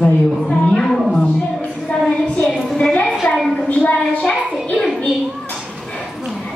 свою милую маму. Светлана Алексеевна, поздравляю с праздником, желаю счастья и любви.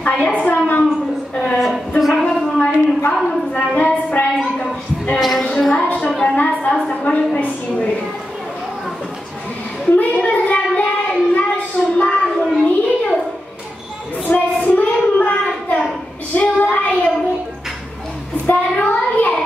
А я свою маму, э, Доброходову Марину Павловну, поздравляю с праздником. Э, желаю, чтобы она осталась такой же красивой. Мы поздравляем нашу маму Лилю с 8 марта. Желаем здоровья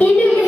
и любви.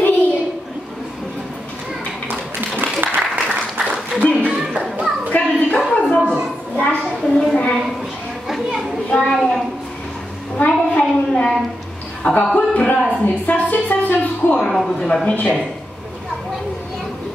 А какой праздник совсем-совсем скоро мы будем отмечать?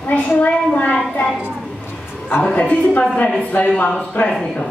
8 марта. А вы хотите поздравить свою маму с праздником?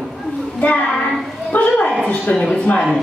Да. Пожелайте что-нибудь маме.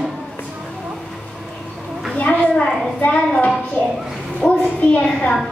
Я желаю здоровья, успехов.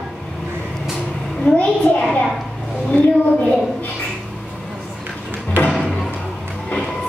Мы тебя любим.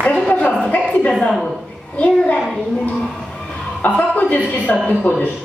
Скажи, пожалуйста, как тебя зовут? Изобильно. А в какой детский сад ты ходишь?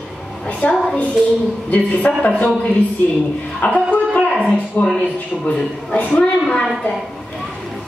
Поселок Весенний. Детский сад поселка Весенний. А какой праздник скоро, Лизочка, будет? 8 марта.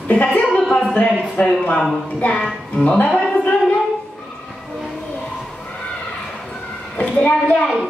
Ты хотел бы поздравить свою маму? Да. Ну, давай поздравляй. Поздравляю.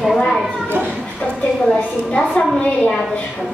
Желаю тебе, чтобы ты была всегда со мной рядышком.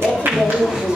Я тебя люблю.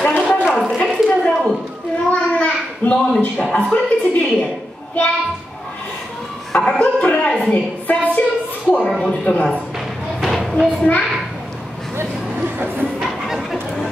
Скажи, пожалуйста, как тебя зовут? Нонна. Ноночка, а сколько тебе лет? Пять. А какой праздник совсем скоро будет у нас? Весна.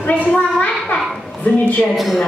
8 марта. Замечательно.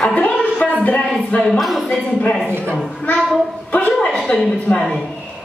А ты можешь поздравить свою маму с этим праздником? Могу. Пожелай что-нибудь маме.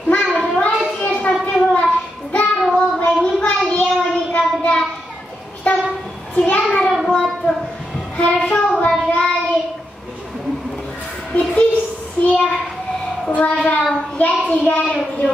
Мама, желаю тебе, чтобы ты была здоровая, не болела никогда, чтобы тебя на работу хорошо уважали. И ты всех уважал. Я тебя люблю.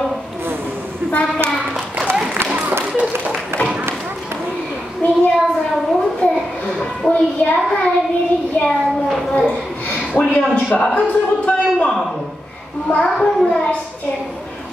Пока. Меня зовут Ульяна Аверьянова. Ульяночка, а как зовут твою маму? Мама Настя.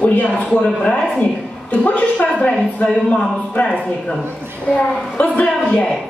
Ульян, скоро праздник. Ты хочешь поздравить свою маму с праздником? Да. Поздравляй.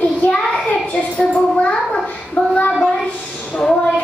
Я хочу, чтобы мама была большой,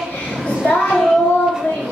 здоровой,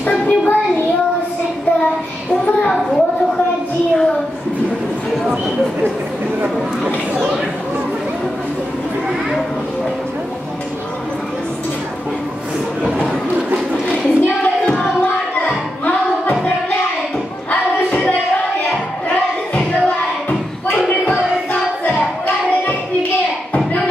чтобы не болела всегда, и на работу ходила.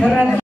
から